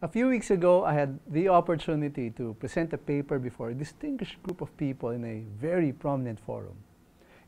A few weeks ago, I had the opportunity to present a paper before a distinguished group of people in a very prominent forum.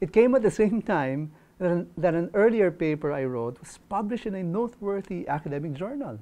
It came at the same time that an, that an earlier paper I wrote was published in a noteworthy academic journal.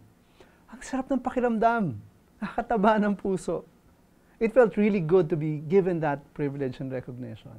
Ang sarap ng pakiramdam. Nakakataba ng puso. It felt really good to be given that privilege and recognition.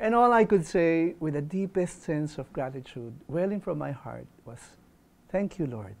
And all I could say with the deepest sense of gratitude welling from my heart was, Thank you, Lord.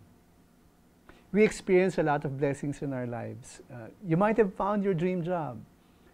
We experience a lot of blessings in our lives. Uh, you might have found your dream job.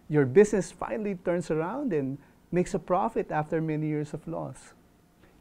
Your business finally turns around and makes a profit after many years of loss.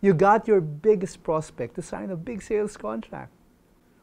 You got your biggest prospect to sign a big sales contract.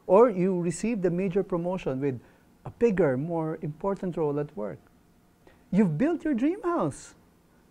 Or you received a major promotion with a bigger, more important role at work. You've built your dream house.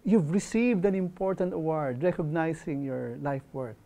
You've received an important award recognizing your life work.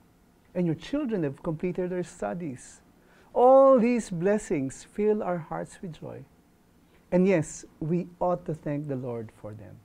And your children have completed their studies. All these blessings fill our hearts with joy. And yes, we ought to thank the Lord for them.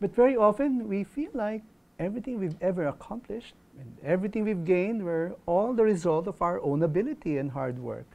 But very often we feel like everything we've ever accomplished and everything we've gained were all the result of our own ability and hard work.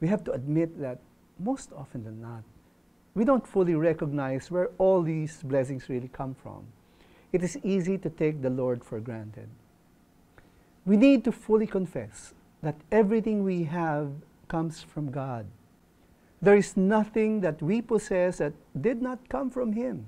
We have to admit that most often than not, we don't fully recognize where all these blessings really come from. It is easy to take the Lord for granted. We need to fully confess that everything we have comes from God. There is nothing that we possess that did not come from Him.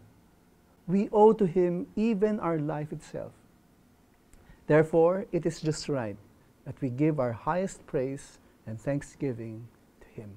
We owe to Him even our life itself. Therefore, it is just right that we give our highest praise and thanksgiving to Him.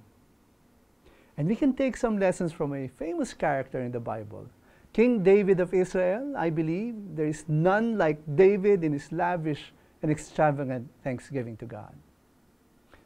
And we can take some lessons from a famous character in the Bible. King David of Israel, I believe, there is none like David in his lavish and extravagant thanksgiving to God.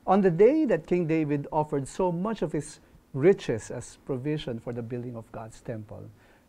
On the day that King David offered so much of his riches as provision for the building of God's temple,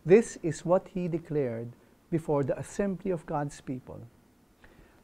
this is what he declared before the assembly of God's people.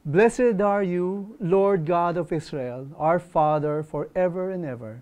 Blessed are you, Lord God of Israel, our Father, forever and ever.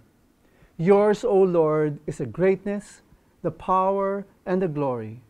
Yours, O Lord, is the greatness, the power, and the glory,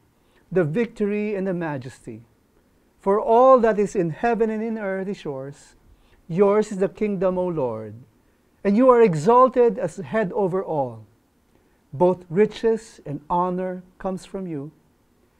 the victory and the majesty. For all that is in heaven and in earth is yours. Yours is the kingdom, O Lord, and you are exalted as head over all. Both riches and honor comes from you,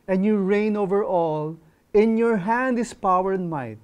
and you reign over all. In your hand is power and might.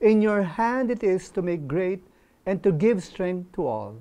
In your hand it is to make great and to give strength to all.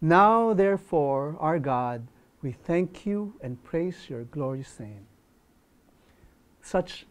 Now, therefore, our God, we thank you and praise your glorious name. Such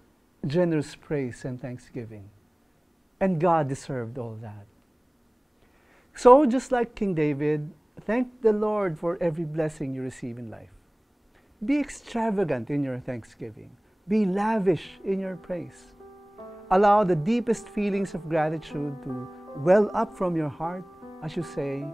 generous praise and thanksgiving. And God deserved all that. So, just like King David, thank the Lord for every blessing you receive in life. Be extravagant in your thanksgiving. Be lavish in your praise. Allow the deepest feelings of gratitude to well up from your heart as you say,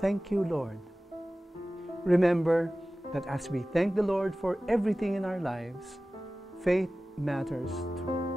Thank you, Lord. Remember that as we thank the Lord for everything in our lives, faith matters too.